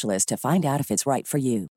to find out if it's right for you.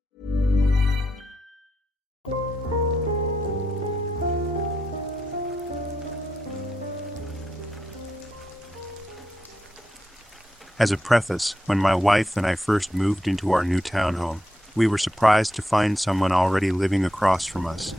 As a preface, when my wife and I first moved into our new townhome, we were surprised to find someone already living across from us.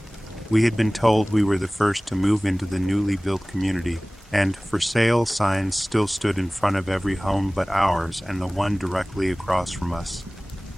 We had been told we were the first to move into the newly built community, and for sale signs still stood in front of every home but ours and the one directly across from us.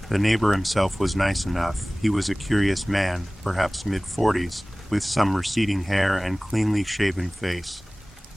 The neighbor himself was nice enough. He was a curious man, perhaps mid forties, with some receding hair and cleanly shaven face.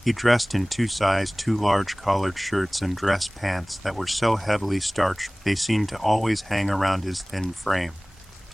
He dressed in two size too large collared shirts and dress pants that were so heavily starched they seemed to always hang around his thin frame.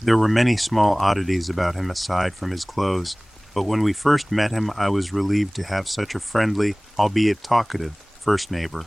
There were many small oddities about him aside from his clothes, but when we first met him, I was relieved to have such a friendly, albeit talkative, first neighbor.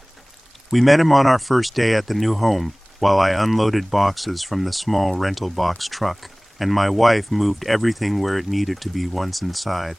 We met him on our first day at the new home, while I unloaded boxes from the small rental box truck, and my wife moved everything where it needed to be once inside.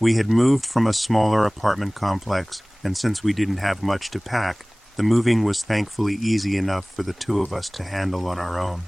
We had moved from a smaller apartment complex, and since we didn't have much to pack, the moving was thankfully easy enough for the two of us to handle on our own.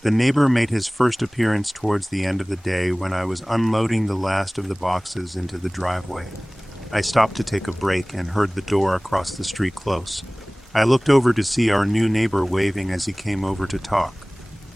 The neighbor made his first appearance towards the end of the day when I was unloading the last of the boxes into the driveway. I stopped to take a break and heard the door across the street close. I looked over to see our new neighbor waving as he came over to talk.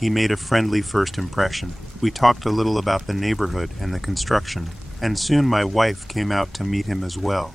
He made a friendly first impression. We talked a little about the neighborhood and the construction, and soon my wife came out to meet him as well.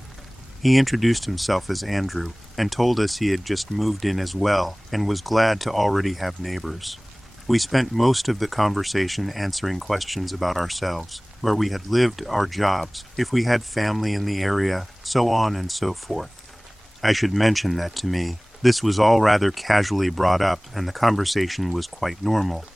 He introduced himself as Andrew and told us he had just moved in as well and was glad to already have neighbors. We spent most of the conversation answering questions about ourselves, where we had lived, our jobs, if we had family in the area, so on and so forth. I should mention that to me, this was all rather casually brought up, and the conversation was quite normal.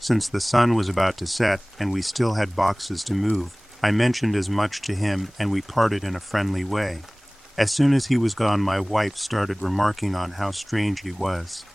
Since the sun was about to set and we still had boxes to move, I mentioned as much to him and we parted in a friendly way. As soon as he was gone, my wife started remarking on how strange he was.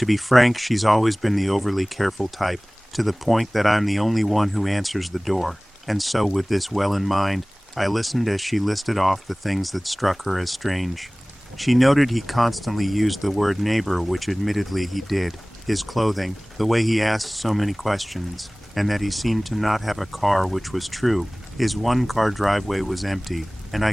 To be frank, she's always been the overly careful type, to the point that I'm the only one who answers the door, and so, with this well in mind, I listened as she listed off the things that struck her as strange. She noted he constantly used the word neighbor, which admittedly he did, his clothing, the way he asked so many questions, and that he seemed to not have a car, which was true. His one car driveway was empty, and I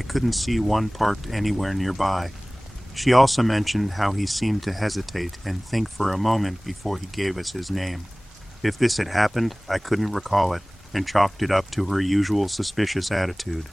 couldn't see one parked anywhere nearby. She also mentioned how he seemed to hesitate and think for a moment before he gave us his name. If this had happened, I couldn't recall it, and chalked it up to her usual suspicious attitude.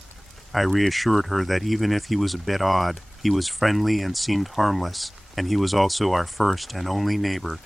I reassured her that even if he was a bit odd, he was friendly and seemed harmless, and he was also our first and only neighbor,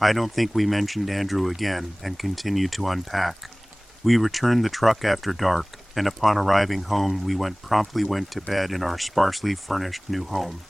I don't think we mentioned Andrew again and continued to unpack. We returned the truck after dark, and upon arriving home, we went promptly went to bed in our sparsely furnished new home.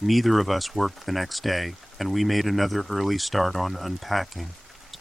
Neither of us worked the next day, and we made another early start on unpacking.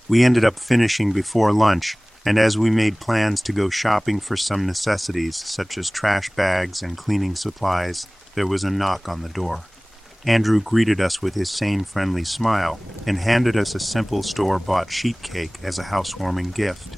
We ended up finishing before lunch, and as we made plans to go shopping for some necessities, such as trash bags and cleaning supplies, there was a knock on the door. Andrew greeted us with his same friendly smile and handed us a simple store bought sheet cake as a housewarming gift.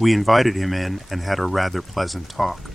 We invited him in and had a rather pleasant talk.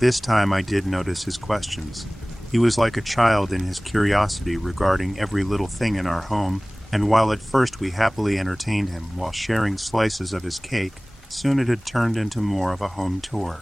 This time I did notice his questions. He was like a child in his curiosity regarding every little thing in our home, and while at first we happily entertained him while sharing slices of his cake, soon it had turned into more of a home tour.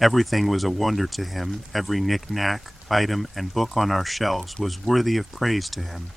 Everything was a wonder to him, every knick-knack, item, and book on our shelves was worthy of praise to him.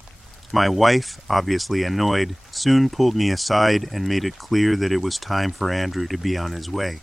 My wife, obviously annoyed, soon pulled me aside and made it clear that it was time for Andrew to be on his way.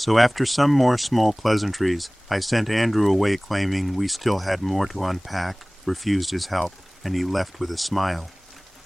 So after some more small pleasantries, I sent Andrew away claiming we still had more to unpack, refused his help, and he left with a smile.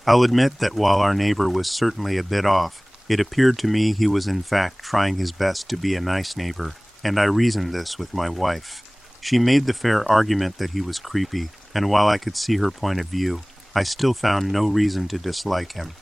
I'll admit that while our neighbor was certainly a bit off, it appeared to me he was in fact trying his best to be a nice neighbor, and I reasoned this with my wife. She made the fair argument that he was creepy, and while I could see her point of view, I still found no reason to dislike him.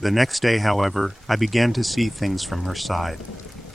The next day, however, I began to see things from her side.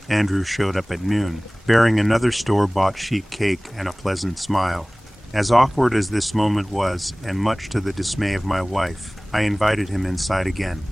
Andrew showed up at noon, bearing another store bought sheet cake and a pleasant smile. As awkward as this moment was, and much to the dismay of my wife, I invited him inside again.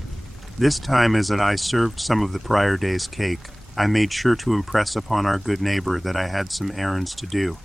This time, as I served some of the prior day's cake, I made sure to impress upon our good neighbor that I had some errands to do.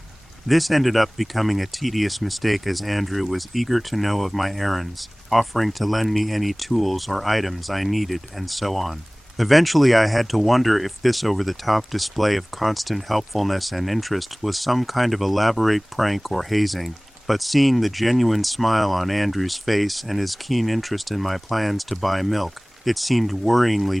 This ended up becoming a tedious mistake as Andrew was eager to know of my errands, offering to lend me any tools or items I needed, and so on. Eventually, I had to wonder if this over the top display of constant helpfulness and interest was some kind of elaborate prank or hazing, but seeing the genuine smile on Andrew's face and his keen interest in my plans to buy milk, it seemed worryingly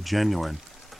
genuine.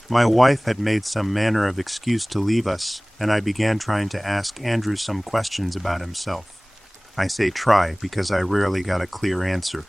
My wife had made some manner of excuse to leave us, and I began trying to ask Andrew some questions about himself. I say try because I rarely got a clear answer.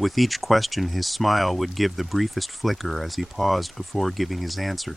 With each question, his smile would give the briefest flicker as he paused before giving his answer.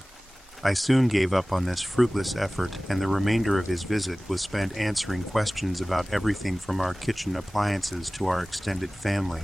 I soon gave up on this fruitless effort, and the remainder of his visit was spent answering questions about everything from our kitchen appliances to our extended family.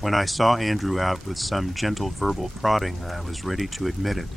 When I saw Andrew out with some gentle verbal prodding, I was ready to admit it.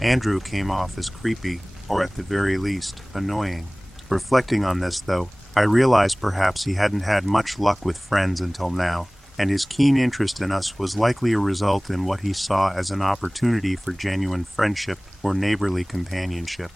Andrew came off as creepy, or at the very least, annoying. Reflecting on this, though, I realized perhaps he hadn't had much luck with friends until now, and his keen interest in us was likely a result in what he saw as an opportunity for genuine friendship or neighborly companionship.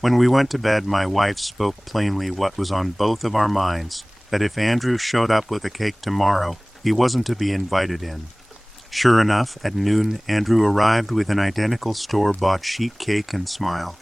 When we went to bed, my wife spoke plainly what was on both of our minds that if Andrew showed up with a cake tomorrow, he wasn't to be invited in. Sure enough, at noon, Andrew arrived with an identical store bought sheet cake and smile.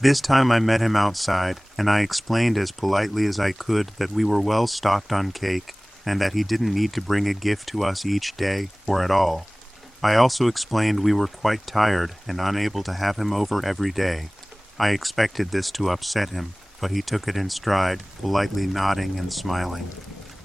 This time I met him outside, and I explained as politely as I could that we were well stocked on cake and that he didn't need to bring a gift to us each day or at all. I also explained we were quite tired and unable to have him over every day. I expected this to upset him, but he took it in stride, politely nodding and smiling.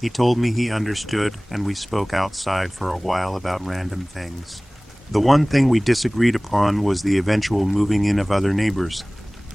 He told me he understood, and we spoke outside for a while about random things. The one thing we disagreed upon was the eventual moving in of other neighbors.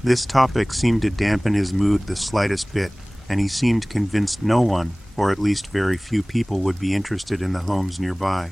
This topic seemed to dampen his mood the slightest bit, and he seemed convinced no one, or at least very few people, would be interested in the homes nearby.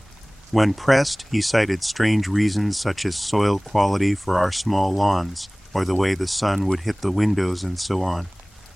When pressed, he cited strange reasons such as soil quality for our small lawns, or the way the sun would hit the windows, and so on.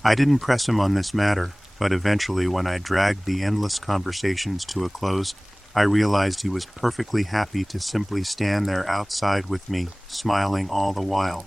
I didn't press him on this matter, but eventually, when I dragged the endless conversations to a close, I realized he was perfectly happy to simply stand there outside with me, smiling all the while.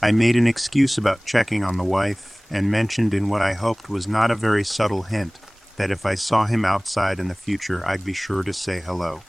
I made an excuse about checking on the wife, and mentioned in what I hoped was not a very subtle hint that if I saw him outside in the future, I'd be sure to say hello.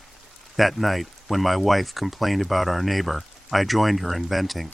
That night, when my wife complained about our neighbor, I joined her in venting.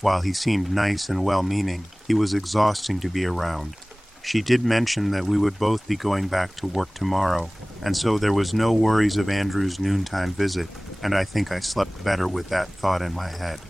While he seemed nice and well meaning, he was exhausting to be around. She did mention that we would both be going back to work tomorrow, and so there was no worries of Andrew's noontime visit, and I think I slept better with that thought in my head.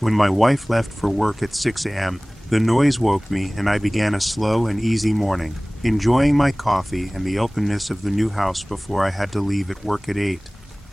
When my wife left for work at 6 a.m., the noise woke me and I began a slow and easy morning, enjoying my coffee and the openness of the new house before I had to leave at work at 8.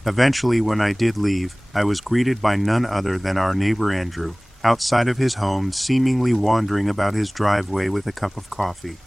Eventually, when I did leave, I was greeted by none other than our neighbor Andrew, outside of his home, seemingly wandering about his driveway with a cup of coffee.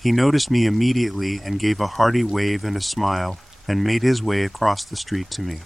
He noticed me immediately and gave a hearty wave and a smile, and made his way across the street to me.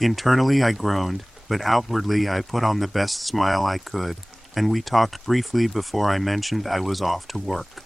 Internally, I groaned, but outwardly, I put on the best smile I could, and we talked briefly before I mentioned I was off to work.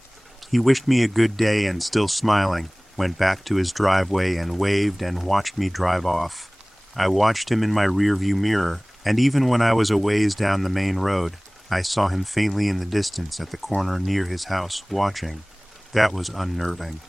He wished me a good day and, still smiling, went back to his driveway and waved and watched me drive off. I watched him in my rearview mirror, and even when I was a ways down the main road, I saw him faintly in the distance at the corner near his house, watching. That was unnerving.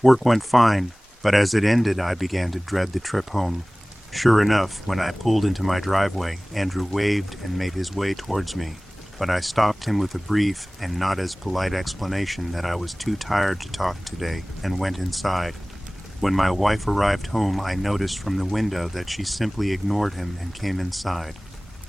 Work went fine, but as it ended, I began to dread the trip home. Sure enough, when I pulled into my driveway, Andrew waved and made his way towards me but I stopped him with a brief and not as polite explanation that I was too tired to talk today and went inside. When my wife arrived home, I noticed from the window that she simply ignored him and came inside.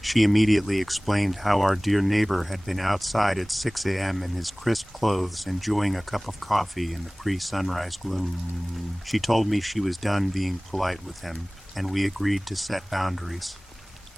She immediately explained how our dear neighbor had been outside at 6 a.m. in his crisp clothes enjoying a cup of coffee in the pre sunrise gloom. She told me she was done being polite with him, and we agreed to set boundaries.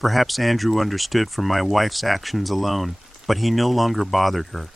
Perhaps Andrew understood from my wife's actions alone, but he no longer bothered her.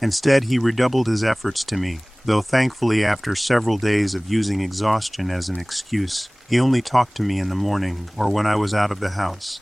Instead, he redoubled his efforts to me, though thankfully, after several days of using exhaustion as an excuse, he only talked to me in the morning or when I was out of the house.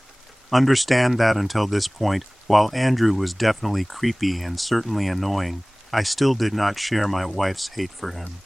Understand that until this point, while Andrew was definitely creepy and certainly annoying, I still did not share my wife's hate for him.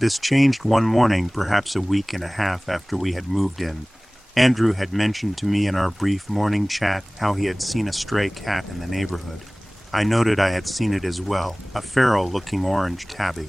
This changed one morning, perhaps a week and a half after we had moved in. Andrew had mentioned to me in our brief morning chat how he had seen a stray cat in the neighborhood. I noted I had seen it as well, a feral looking orange tabby.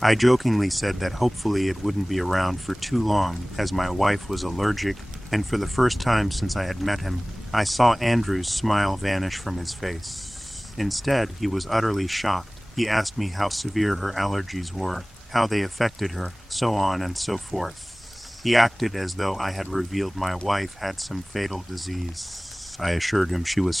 I jokingly said that hopefully it wouldn't be around for too long, as my wife was allergic, and for the first time since I had met him, I saw Andrew's smile vanish from his face. Instead, he was utterly shocked. He asked me how severe her allergies were, how they affected her, so on and so forth. He acted as though I had revealed my wife had some fatal disease. I assured him she was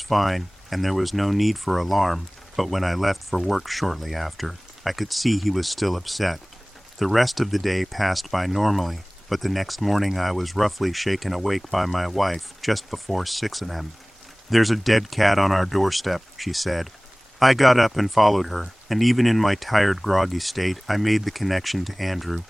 fine and there was no need for alarm, but when I left for work shortly after, I could see he was still upset. The rest of the day passed by normally, but the next morning I was roughly shaken awake by my wife just before 6 a.m. There's a dead cat on our doorstep, she said. I got up and followed her, and even in my tired, groggy state, I made the connection to Andrew.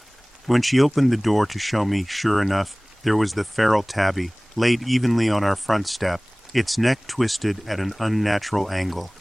When she opened the door to show me, sure enough, there was the feral tabby, laid evenly on our front step, its neck twisted at an unnatural angle.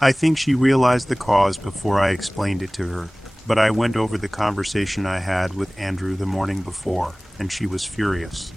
I think she realized the cause before I explained it to her, but I went over the conversation I had with Andrew the morning before, and she was furious.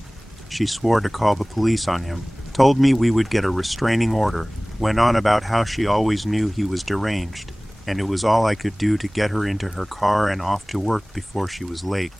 She swore to call the police on him, told me we would get a restraining order, went on about how she always knew he was deranged, and it was all I could do to get her into her car and off to work before she was late.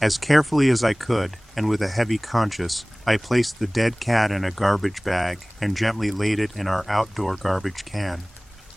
As carefully as I could, and with a heavy conscience, I placed the dead cat in a garbage bag and gently laid it in our outdoor garbage can.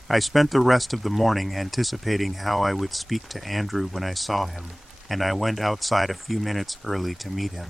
I spent the rest of the morning anticipating how I would speak to Andrew when I saw him, and I went outside a few minutes early to meet him.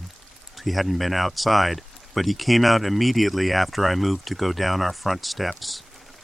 He hadn't been outside, but he came out immediately after I moved to go down our front steps.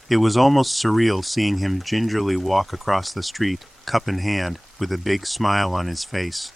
It was almost surreal seeing him gingerly walk across the street, cup in hand, with a big smile on his face.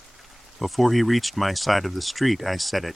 Before he reached my side of the street, I said it.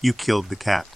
You killed the cat.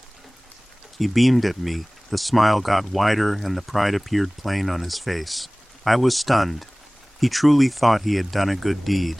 He beamed at me. The smile got wider and the pride appeared plain on his face. I was stunned. He truly thought he had done a good deed.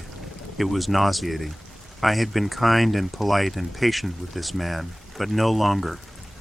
It was nauseating. I had been kind and polite and patient with this man, but no longer.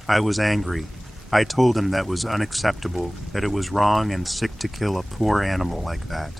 I was angry. I told him that was unacceptable, that it was wrong and sick to kill a poor animal like that.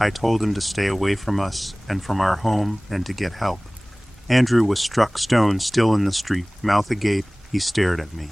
I told him to stay away from us and from our home and to get help. Andrew was struck stone still in the street, mouth agape, he stared at me.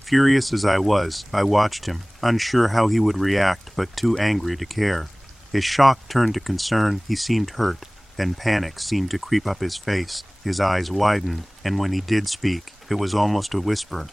Furious as I was, I watched him, unsure how he would react, but too angry to care. His shock turned to concern, he seemed hurt, then panic seemed to creep up his face. His eyes widened, and when he did speak, it was almost a whisper.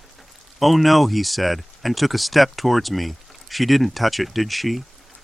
Oh no, he said, and took a step towards me. She didn't touch it, did she?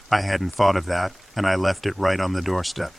I hadn't thought of that, and I left it right on the doorstep.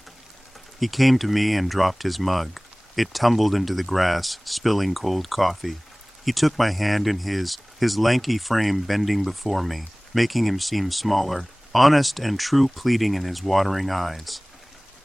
He came to me and dropped his mug. It tumbled into the grass, spilling cold coffee. He took my hand in his, his lanky frame bending before me, making him seem smaller, honest and true pleading in his watering eyes.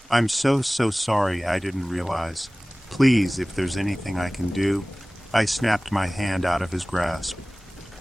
I'm so, so sorry I didn't realize. Please, if there's anything I can do. I snapped my hand out of his grasp.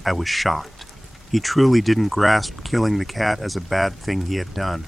I was shocked. He truly didn't grasp killing the cat as a bad thing he had done.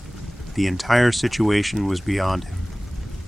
The entire situation was beyond him.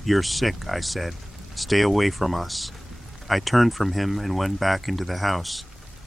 You're sick, I said. Stay away from us. I turned from him and went back into the house.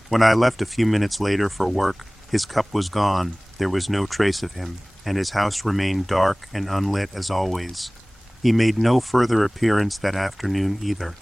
When I left a few minutes later for work, his cup was gone. There was no trace of him, and his house remained dark and unlit as always. He made no further appearance that afternoon either.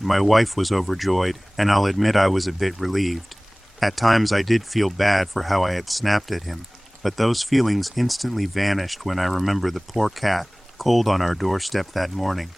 My wife was overjoyed, and I'll admit I was a bit relieved. At times I did feel bad for how I had snapped at him, but those feelings instantly vanished when I remember the poor cat cold on our doorstep that morning.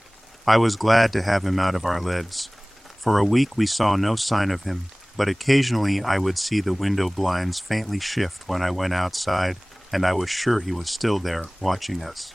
I was glad to have him out of our lives. For a week we saw no sign of him, but occasionally I would see the window blinds faintly shift when I went outside, and I was sure he was still there, watching us.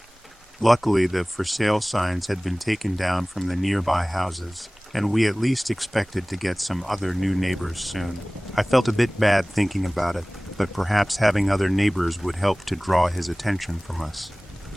Luckily, the for sale signs had been taken down from the nearby houses, and we at least expected to get some other new neighbors soon. I felt a bit bad thinking about it, but perhaps having other neighbors would help to draw his attention from us.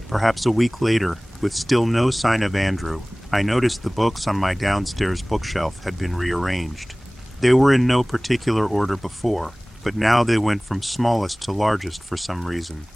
Perhaps a week later, with still no sign of Andrew, I noticed the books on my downstairs bookshelf had been rearranged. They were in no particular order before, but now they went from smallest to largest for some reason.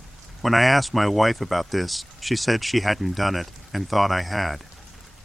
When I asked my wife about this, she said she hadn't done it and thought I had.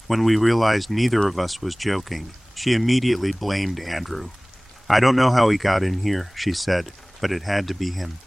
When we realized neither of us was joking, she immediately blamed Andrew. I don't know how he got in here, she said, but it had to be him.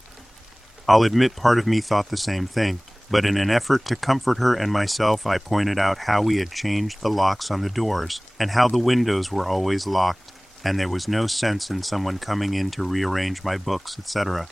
I'll admit part of me thought the same thing, but in an effort to comfort her and myself, I pointed out how we had changed the locks on the doors, and how the windows were always locked, and there was no sense in someone coming in to rearrange my books, etc.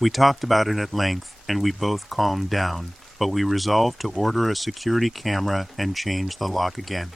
We talked about it at length, and we both calmed down, but we resolved to order a security camera and change the lock again.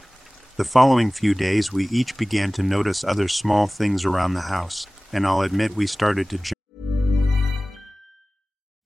The following few days, we each began to notice other small things around the house, and I'll admit we started to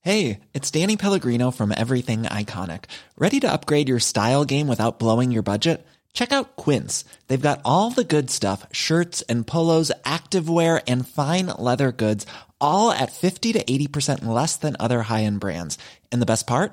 Hey, it's Danny Pellegrino from Everything Iconic. Ready to upgrade your style game without blowing your budget? Check out Quince. They've got all the good stuff shirts and polos, activewear, and fine leather goods, all at 50 to 80% less than other high end brands. And the best part?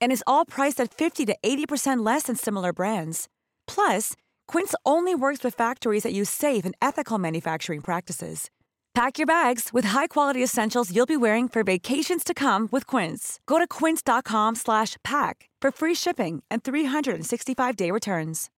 And is all priced at 50 to 80% less than similar brands. Plus, Quince only works with factories that use safe and ethical manufacturing practices. Pack your bags with high-quality essentials you'll be wearing for vacations to come with Quince. Go to quince.com/pack for free shipping and 365-day returns.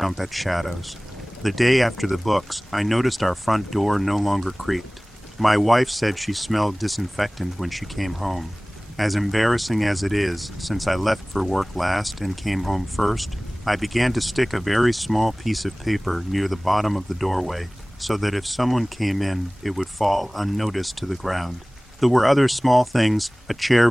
Jump at shadows. The day after the books, I noticed our front door no longer creaked. My wife said she smelled disinfectant when she came home. As embarrassing as it is, since I left for work last and came home first, I began to stick a very small piece of paper near the bottom of the doorway so that if someone came in, it would fall unnoticed to the ground. There were other small things, a chair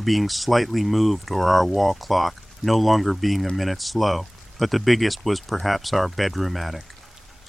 being slightly moved or our wall clock no longer being a minute slow, but the biggest was perhaps our bedroom attic.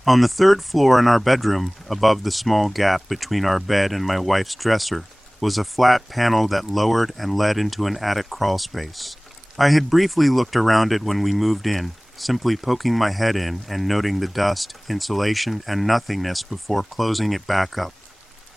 On the third floor in our bedroom, above the small gap between our bed and my wife's dresser, was a flat panel that lowered and led into an attic crawl space. I had briefly looked around it when we moved in, simply poking my head in and noting the dust, insulation, and nothingness before closing it back up.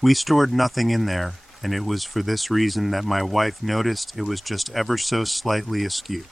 We stored nothing in there, and it was for this reason that my wife noticed it was just ever so slightly askew.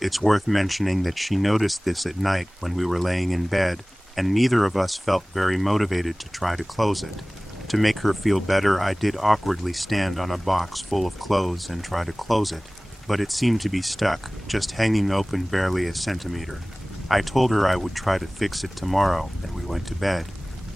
It's worth mentioning that she noticed this at night when we were laying in bed, and neither of us felt very motivated to try to close it. To make her feel better, I did awkwardly stand on a box full of clothes and try to close it, but it seemed to be stuck, just hanging open barely a centimeter. I told her I would try to fix it tomorrow, and we went to bed.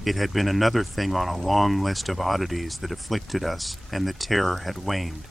It had been another thing on a long list of oddities that afflicted us, and the terror had waned.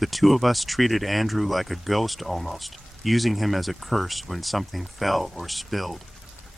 The two of us treated Andrew like a ghost almost, using him as a curse when something fell or spilled.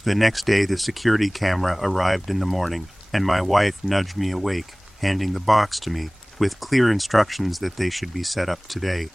The next day, the security camera arrived in the morning, and my wife nudged me awake, handing the box to me, with clear instructions that they should be set up today.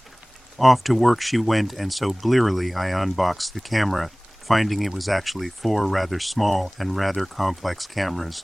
Off to work she went, and so blearily I unboxed the camera finding it was actually four rather small and rather complex cameras.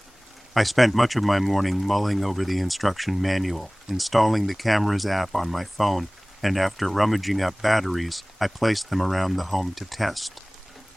I spent much of my morning mulling over the instruction manual, installing the camera's app on my phone, and after rummaging up batteries, I placed them around the home to test.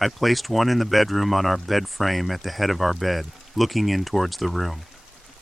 I placed one in the bedroom on our bed frame at the head of our bed, looking in towards the room.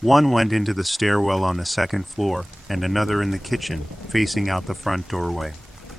One went into the stairwell on the second floor, and another in the kitchen, facing out the front doorway.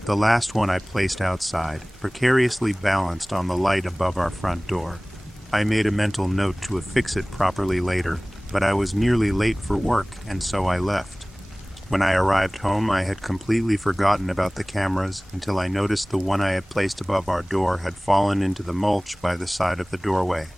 The last one I placed outside, precariously balanced on the light above our front door. I made a mental note to affix it properly later, but I was nearly late for work, and so I left. When I arrived home, I had completely forgotten about the cameras until I noticed the one I had placed above our door had fallen into the mulch by the side of the doorway.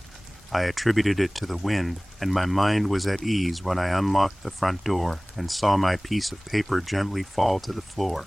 I attributed it to the wind, and my mind was at ease when I unlocked the front door and saw my piece of paper gently fall to the floor.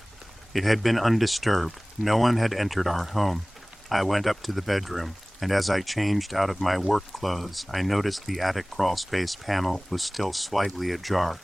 It had been undisturbed. No one had entered our home. I went up to the bedroom, and as I changed out of my work clothes, I noticed the attic crawl space panel was still slightly ajar.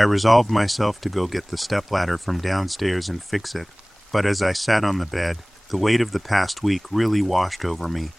I resolved myself to go get the stepladder from downstairs and fix it, but as I sat on the bed, the weight of the past week really washed over me.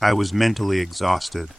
I was mentally exhausted.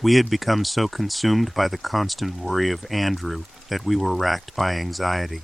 We had become so consumed by the constant worry of Andrew that we were racked by anxiety.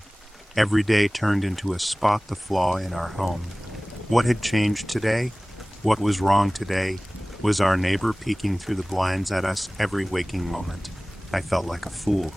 Every day turned into a spot the flaw in our home. What had changed today? What was wrong today? Was our neighbor peeking through the blinds at us every waking moment? I felt like a fool.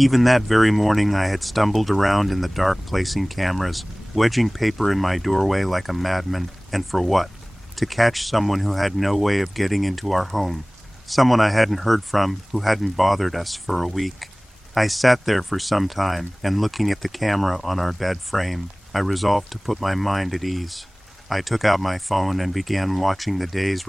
Even that very morning, I had stumbled around in the dark placing cameras, wedging paper in my doorway like a madman, and for what? To catch someone who had no way of getting into our home. Someone I hadn't heard from, who hadn't bothered us for a week. I sat there for some time, and looking at the camera on our bed frame, I resolved to put my mind at ease. I took out my phone and began watching the day's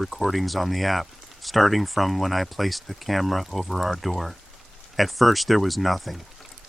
recordings on the app, starting from when I placed the camera over our door. At first, there was nothing.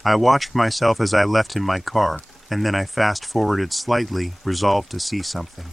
I watched myself as I left in my car, and then I fast forwarded slightly, resolved to see something.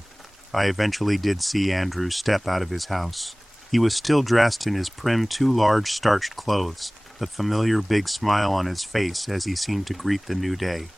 I eventually did see Andrew step out of his house. He was still dressed in his prim, too large starched clothes, the familiar big smile on his face as he seemed to greet the new day.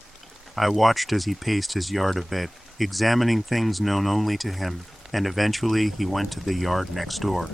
I watched as he paced his yard a bit, examining things known only to him, and eventually he went to the yard next door.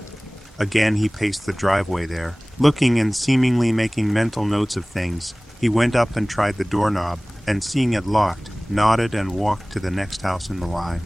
Again he paced the driveway there, looking and seemingly making mental notes of things. He went up and tried the doorknob, and seeing it locked, nodded and walked to the next house in the line.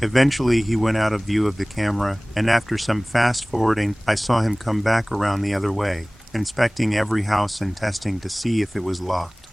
Eventually he went out of view of the camera, and after some fast forwarding, I saw him come back around the other way, inspecting every house and testing to see if it was locked.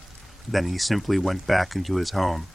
Then he simply went back into his home.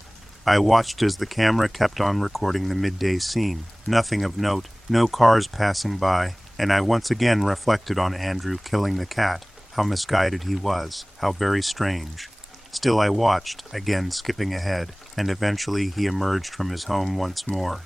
I watched as the camera kept on recording the midday scene. Nothing of note, no cars passing by, and I once again reflected on Andrew killing the cat. How misguided he was, how very strange. Still I watched, again skipping ahead, and eventually he emerged from his home once more.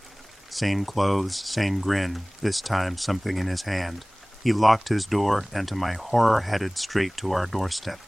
Same clothes, same grin, this time something in his hand. He locked his door and to my horror headed straight to our doorstep.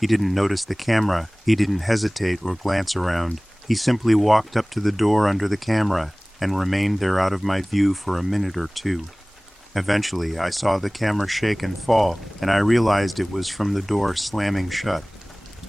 He didn't notice the camera. He didn't hesitate or glance around. He simply walked up to the door under the camera and remained there out of my view for a minute or two. Eventually, I saw the camera shake and fall, and I realized it was from the door slamming shut.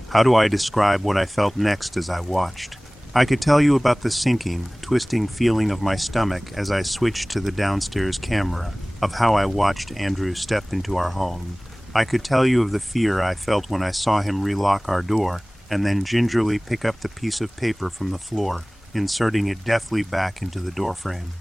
How do I describe what I felt next as I watched? I could tell you about the sinking, twisting feeling of my stomach as I switched to the downstairs camera, of how I watched Andrew step into our home. I could tell you of the fear I felt when I saw him relock our door and then gingerly pick up the piece of paper from the floor, inserting it deftly back into the doorframe.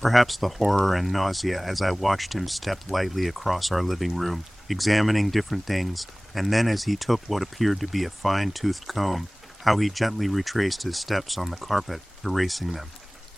Perhaps the horror and nausea as I watched him step lightly across our living room, examining different things, and then as he took what appeared to be a fine toothed comb, how he gently retraced his steps on the carpet, erasing them.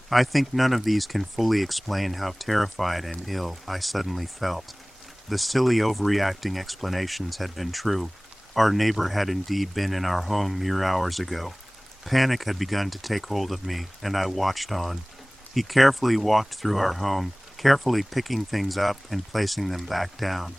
I think none of these can fully explain how terrified and ill I suddenly felt. The silly overreacting explanations had been true. Our neighbor had indeed been in our home mere hours ago. Panic had begun to take hold of me, and I watched on. He carefully walked through our home, carefully picking things up and placing them back down.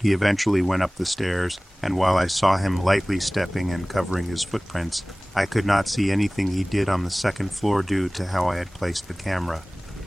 He eventually went up the stairs, and while I saw him lightly stepping and covering his footprints, I could not see anything he did on the second floor due to how I had placed the camera.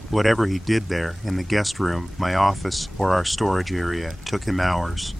Whatever he did there, in the guest room, my office, or our storage area, took him hours.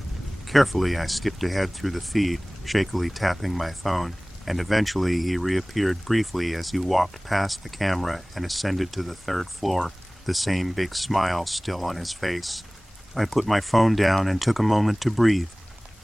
Carefully, I skipped ahead through the feed, shakily tapping my phone, and eventually he reappeared briefly as he walked past the camera and ascended to the third floor, the same big smile still on his face. I put my phone down and took a moment to breathe.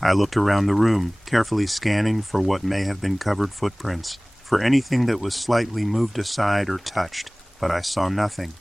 I looked around the room, carefully scanning for what may have been covered footprints, for anything that was slightly moved aside or touched, but I saw nothing.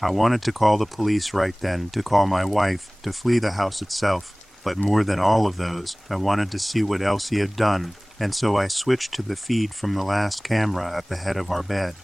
I wanted to call the police right then, to call my wife, to flee the house itself, but more than all of those, I wanted to see what else he had done, and so I switched to the feed from the last camera at the head of our bed.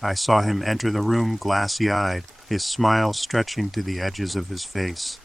I saw him enter the room glassy eyed, his smile stretching to the edges of his face.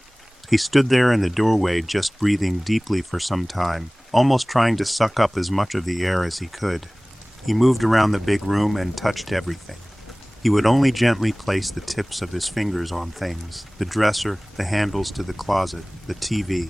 He stood there in the doorway, just breathing deeply for some time, almost trying to suck up as much of the air as he could. He moved around the big room and touched everything. He would only gently place the tips of his fingers on things the dresser, the handles to the closet, the TV.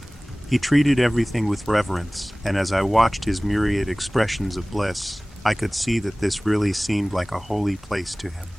He treated everything with reverence, and as I watched his myriad expressions of bliss, I could see that this really seemed like a holy place to him.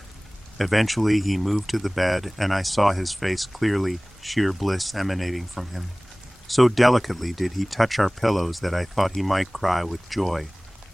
Eventually, he moved to the bed, and I saw his face clearly, sheer bliss emanating from him. So delicately did he touch our pillows that I thought he might cry with joy.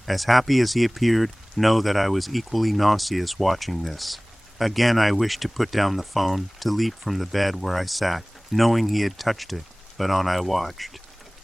As happy as he appeared, know that I was equally nauseous watching this. Again, I wished to put down the phone, to leap from the bed where I sat, knowing he had touched it, but on I watched.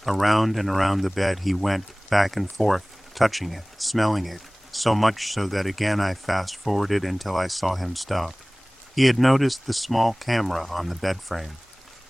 Around and around the bed he went, back and forth, touching it, smelling it, so much so that again I fast forwarded until I saw him stop. He had noticed the small camera on the bed frame.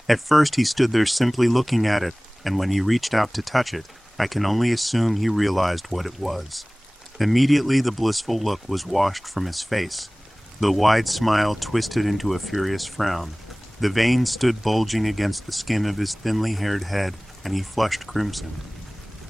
At first he stood there simply looking at it, and when he reached out to touch it, I can only assume he realized what it was. Immediately the blissful look was washed from his face. The wide smile twisted into a furious frown. The veins stood bulging against the skin of his thinly haired head, and he flushed crimson.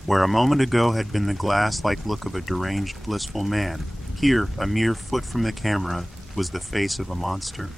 Where a moment ago had been the glass like look of a deranged, blissful man, here, a mere foot from the camera, was the face of a monster.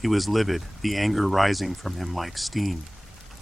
He was livid, the anger rising from him like steam.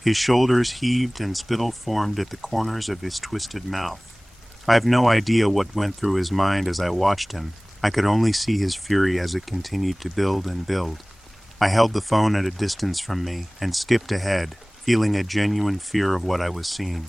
His shoulders heaved and spittle formed at the corners of his twisted mouth. I have no idea what went through his mind as I watched him. I could only see his fury as it continued to build and build. I held the phone at a distance from me and skipped ahead, feeling a genuine fear of what I was seeing.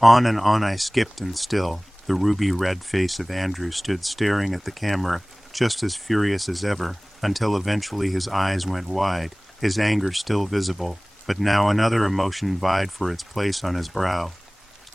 On and on I skipped, and still, the ruby red face of Andrew stood staring at the camera, just as furious as ever, until eventually his eyes went wide, his anger still visible, but now another emotion vied for its place on his brow.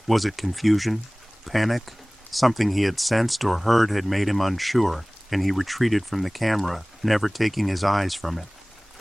Was it confusion? Panic? Something he had sensed or heard had made him unsure, and he retreated from the camera, never taking his eyes from it.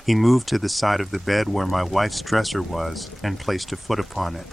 He moved to the side of the bed where my wife's dresser was and placed a foot upon it.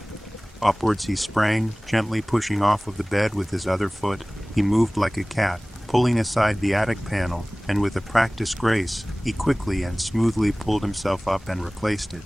Upwards he sprang, gently pushing off of the bed with his other foot. He moved like a cat, pulling aside the attic panel, and with a practiced grace, he quickly and smoothly pulled himself up and replaced it.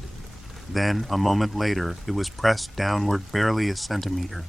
Then, a moment later, it was pressed downward barely a centimeter,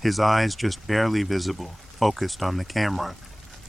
his eyes just barely visible, focused on the camera.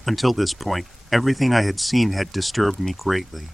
Until this point, everything I had seen had disturbed me greatly.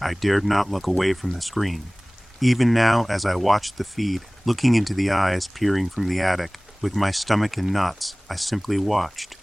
I dared not look away from the screen. Even now, as I watched the feed, looking into the eyes peering from the attic, with my stomach in knots, I simply watched.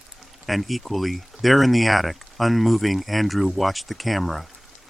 And equally, there in the attic, unmoving, Andrew watched the camera.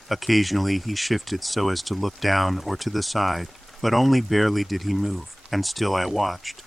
Occasionally he shifted so as to look down or to the side, but only barely did he move, and still I watched.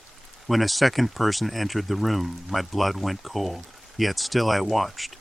When a second person entered the room, my blood went cold, yet still I watched.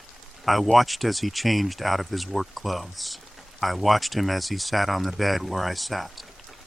I watched as he changed out of his work clothes. I watched him as he sat on the bed where I sat.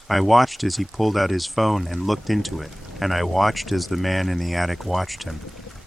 I watched as he pulled out his phone and looked into it, and I watched as the man in the attic watched him.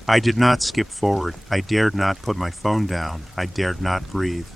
I did not skip forward. I dared not put my phone down. I dared not breathe.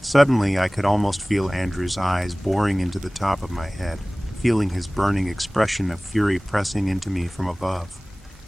Suddenly, I could almost feel Andrew's eyes boring into the top of my head, feeling his burning expression of fury pressing into me from above.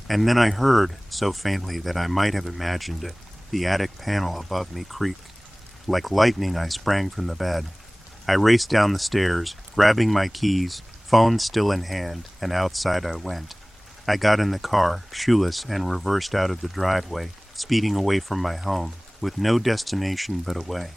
And then I heard, so faintly that I might have imagined it, the attic panel above me creak. Like lightning, I sprang from the bed. I raced down the stairs, grabbing my keys, phone still in hand, and outside I went. I got in the car, shoeless, and reversed out of the driveway, speeding away from my home, with no destination but away.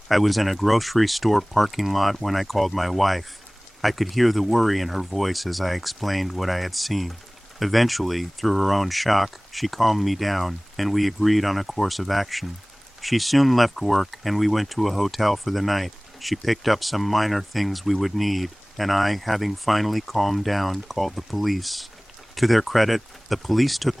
I was in a grocery store parking lot when I called my wife. I could hear the worry in her voice as I explained what I had seen. Eventually, through her own shock, she calmed me down, and we agreed on a course of action. She soon left work, and we went to a hotel for the night. She picked up some minor things we would need, and I, having finally calmed down, called the police. To their credit, the police took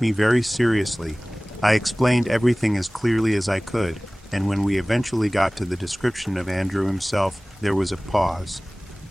me very seriously. I explained everything as clearly as I could, and when we eventually got to the description of Andrew himself, there was a pause.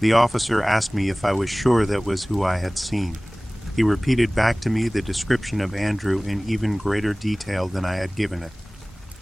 The officer asked me if I was sure that was who I had seen. He repeated back to me the description of Andrew in even greater detail than I had given it.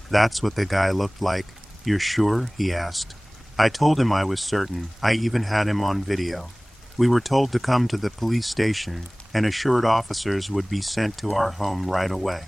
That's what the guy looked like. You're sure? he asked. I told him I was certain. I even had him on video. We were told to come to the police station, and assured officers would be sent to our home right away.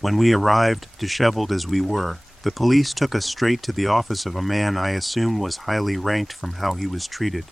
When we arrived, disheveled as we were, the police took us straight to the office of a man I assume was highly ranked from how he was treated.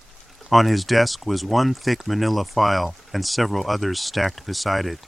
On his desk was one thick manila file and several others stacked beside it.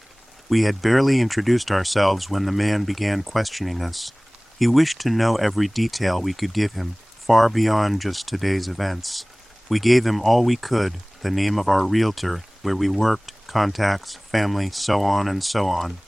We had barely introduced ourselves when the man began questioning us. He wished to know every detail we could give him, far beyond just today's events. We gave him all we could the name of our realtor, where we worked, contacts, family, so on and so on.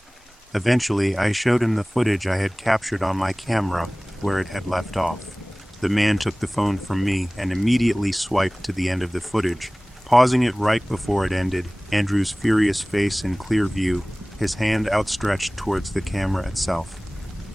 Eventually, I showed him the footage I had captured on my camera where it had left off. The man took the phone from me and immediately swiped to the end of the footage, pausing it right before it ended, Andrew's furious face in clear view, his hand outstretched towards the camera itself.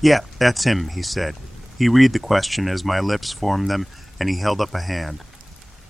Yeah, that's him, he said. He read the question as my lips formed them, and he held up a hand.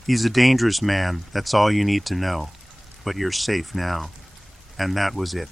He's a dangerous man, that's all you need to know. But you're safe now. And that was it.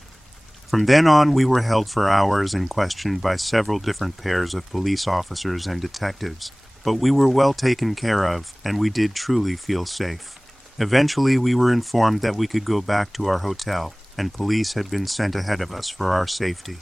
From then on, we were held for hours and questioned by several different pairs of police officers and detectives, but we were well taken care of, and we did truly feel safe. Eventually, we were informed that we could go back to our hotel, and police had been sent ahead of us for our safety.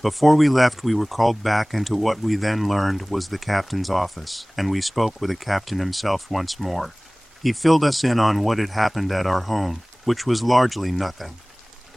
Before we left, we were called back into what we then learned was the captain's office, and we spoke with the captain himself once more. He filled us in on what had happened at our home, which was largely nothing.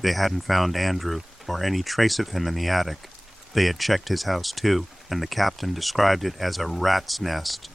They hadn't found Andrew, or any trace of him in the attic. They had checked his house too, and the captain described it as a rat's nest.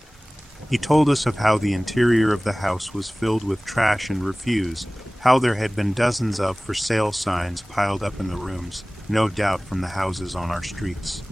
He told us of how the interior of the house was filled with trash and refuse, how there had been dozens of for sale signs piled up in the rooms, no doubt from the houses on our streets.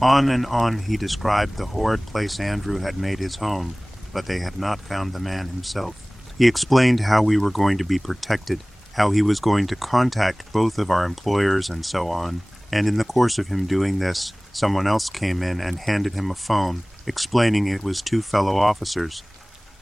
On and on he described the horrid place Andrew had made his home, but they had not found the man himself. He explained how we were going to be protected, how he was going to contact both of our employers and so on, and in the course of him doing this, someone else came in and handed him a phone, explaining it was two fellow officers.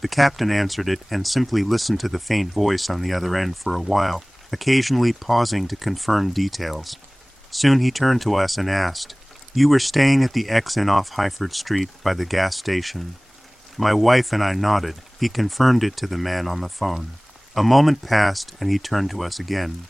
The captain answered it and simply listened to the faint voice on the other end for a while, occasionally pausing to confirm details. Soon he turned to us and asked, You were staying at the X Inn off Highford Street by the gas station. My wife and I nodded. He confirmed it to the man on the phone. A moment passed, and he turned to us again.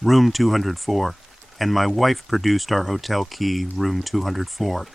Room 204, and my wife produced our hotel key, room 204.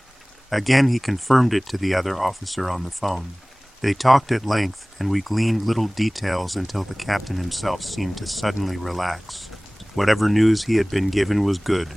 Again he confirmed it to the other officer on the phone. They talked at length, and we gleaned little details until the captain himself seemed to suddenly relax. Whatever news he had been given was good.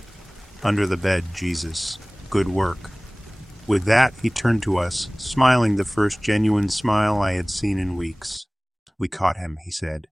Under the bed, Jesus. Good work. With that, he turned to us, smiling the first genuine smile I had seen in weeks. We caught him, he said.